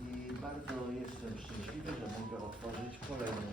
I bardzo jestem szczęśliwy, że mogę otworzyć kolejne,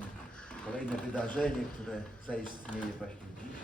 kolejne wydarzenie, które zaistnieje właśnie dziś,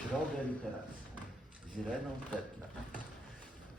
Środę Literacką z Ireną Tetla.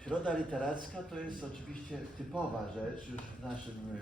Środa literacka to jest oczywiście typowa rzecz już w naszym,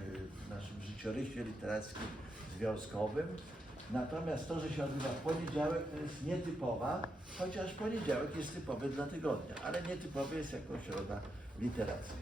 w naszym życiorysie literackim związkowym. Natomiast to, że się odbywa w poniedziałek, to jest nietypowa, chociaż poniedziałek jest typowy dla tygodnia, ale nietypowy jest jako środa literacka.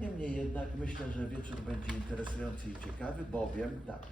Niemniej jednak myślę, że wieczór będzie interesujący i ciekawy, bowiem tak,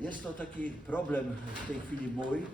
jest to taki problem w tej chwili mój, y,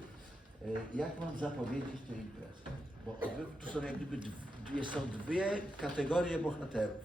jak mam zapowiedzieć tę imprezę. Bo tu są jak gdyby są dwie kategorie bohaterów.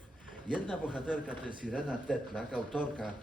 Jedna bohaterka to jest Irena Tetlak, autorka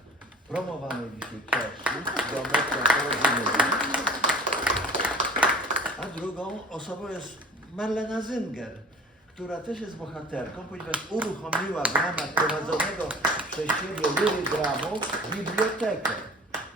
promowanej dzisiaj książki Geometria. A drugą osobą jest Marlena Zynger, która też jest bohaterką, ponieważ uruchomiła w ramach prowadzonego przez siebie Lyrygramu bibliotekę.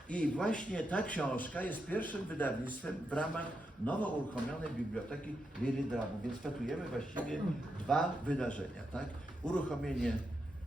I właśnie ta książka jest pierwszym wydawnictwem w ramach nowo uruchomionej biblioteki Lyrydramu, więc petujemy właściwie dwa wydarzenia, tak? Uruchomienie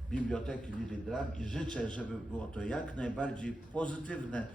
biblioteki Lyrydram i życzę, żeby było to jak najbardziej pozytywne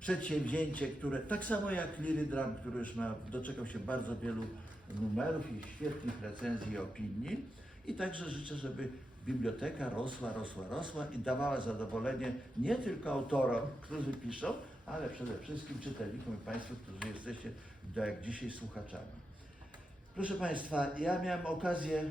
przedsięwzięcie, które tak samo jak Lyrydram, który już ma, doczekał się bardzo wielu numerów i świetnych recenzji i opinii. I także życzę, żeby biblioteka rosła, rosła, rosła i dawała zadowolenie nie tylko autorom, którzy piszą, ale przede wszystkim czytelnikom i Państwu, którzy jesteście jak dzisiaj słuchaczami. Proszę Państwa, ja miałem okazję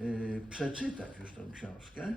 y, przeczytać już tę książkę.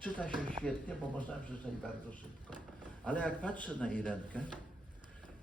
Czyta się świetnie, bo można przeczytać bardzo szybko. Ale jak patrzę na Irenkę,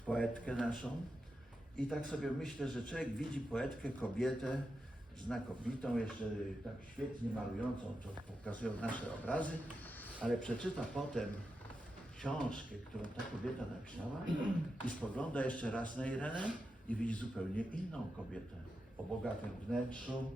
poetkę naszą, i tak sobie myślę, że człowiek widzi poetkę, kobietę znakomitą, jeszcze tak świetnie malującą, to pokazują nasze obrazy, ale przeczyta potem książkę, którą ta kobieta napisała i spogląda jeszcze raz na Irenę i widzi zupełnie inną kobietę. O bogatym wnętrzu,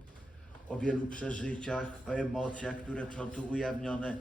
o wielu przeżyciach, o emocjach, które są tu ujawnione.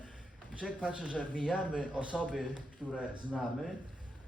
I człowiek patrzy, że mijamy osoby, które znamy,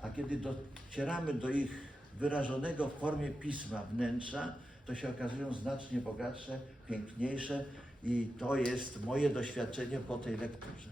a kiedy docieramy do ich wyrażonego w formie pisma wnętrza, to się okazują znacznie bogatsze, piękniejsze i to jest moje doświadczenie po tej lekturze.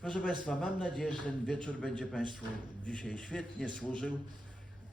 Proszę Państwa, mam nadzieję, że ten wieczór będzie Państwu dzisiaj świetnie służył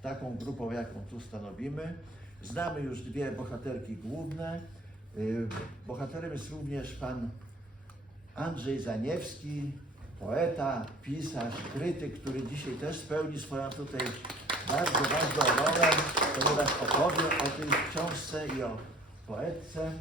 taką grupą, jaką tu stanowimy. Znamy już dwie bohaterki główne. Y, Bohaterem jest również pan Andrzej Zaniewski, poeta, pisarz, krytyk, który dzisiaj też spełni swoją tutaj bardzo ważną rolę, ponieważ opowie o tej książce i o poetce.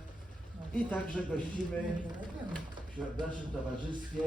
I także gościmy w naszym towarzystwie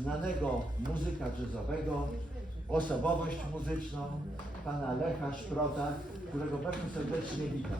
znanego muzyka jazzowego, osobowość muzyczną, pana Lecha Szprota, którego bardzo serdecznie witam.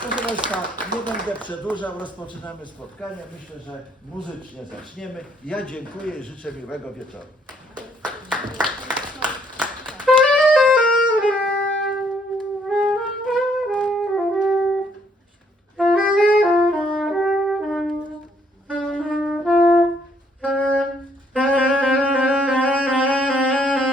Proszę Państwa, nie będę przedłużał, rozpoczynamy spotkanie. Myślę, że muzycznie zaczniemy. Ja dziękuję i życzę miłego wieczoru.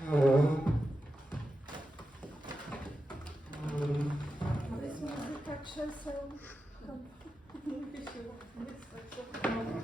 To jest muzyka krzeseł. Mówię się, jest saksofonowa.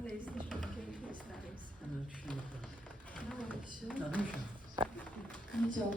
Ale jesteśmy w. Mało się. Dzień,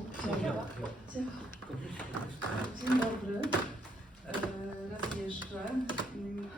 dzień, dzień dobry. E, Raz jeszcze. Mm,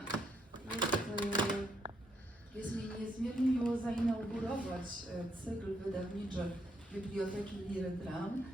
Jest, e, jest mi niezmiernie miło zainaugurować e, cykl wydawniczy Biblioteki Liry Dram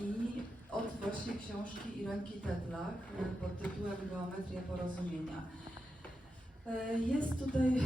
i od właśnie książki Irenki Tetlak pod tytułem Geometria Porozumienia. Jest tutaj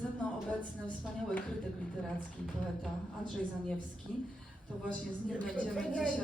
ze mną obecny wspaniały krytyk literacki, poeta Andrzej Zaniewski. To właśnie z nim będziemy dzisiaj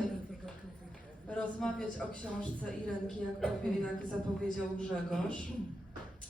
rozmawiać o książce Irenki, jak, powie, jak zapowiedział Grzegorz.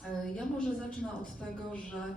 E, Ja może zacznę od tego, że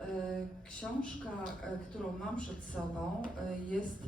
E, Książka, e, którą mam przed sobą, jest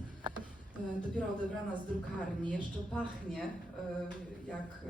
dopiero odebrana z drukarni. Jeszcze pachnie jak